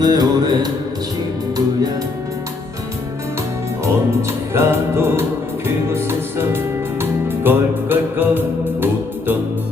오랜 친구야. 언제라도 그곳에서 껄껄껄 웃던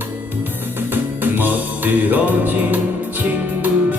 멋들어진 친구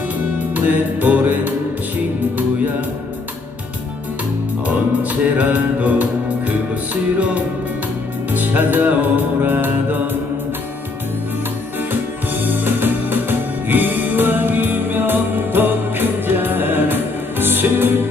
내 오랜 친구야. 언제라도 그곳으로 찾아오라던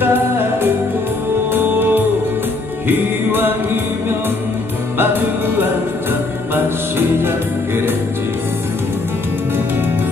따르고 이왕이면 마주 앉아 마시자 그랬지.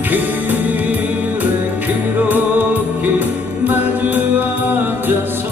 그래 그렇게 마주 앉아서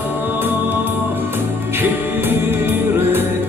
그래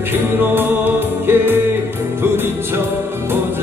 그렇게 부딪혀보자.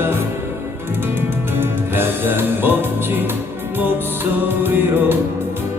가장 멋진 목소리로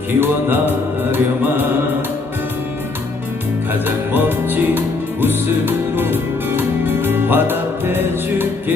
기원하려만 가장 멋진 웃음으로 화답해줄게.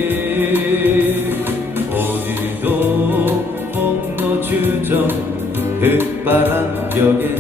오늘도 홍로주점 흙바람 벽에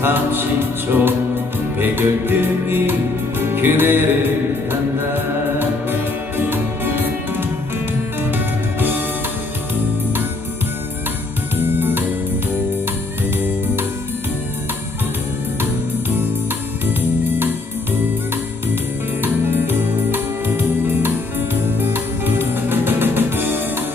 30초 백열등이 그네를 탄다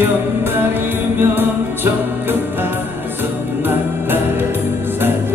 연말이면 적금 타서 낙타를 사자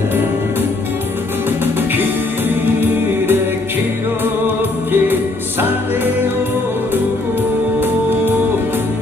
그래 그렇게 산에 오르고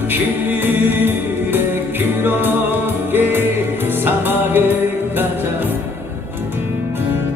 그래 그렇게 사막에 가자.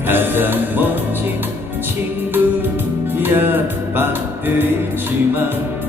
가장 멋진 친구야 빠뜨리지만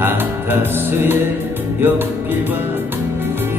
하타스의 옆길과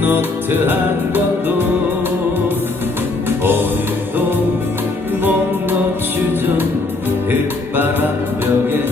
노트 한 권도 오늘도 못 놓치던 흙바람 벽에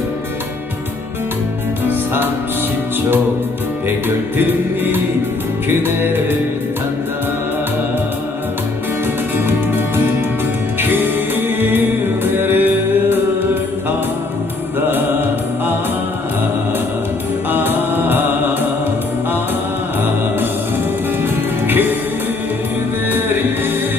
30초 백열 등이 그네를 탄다 그대를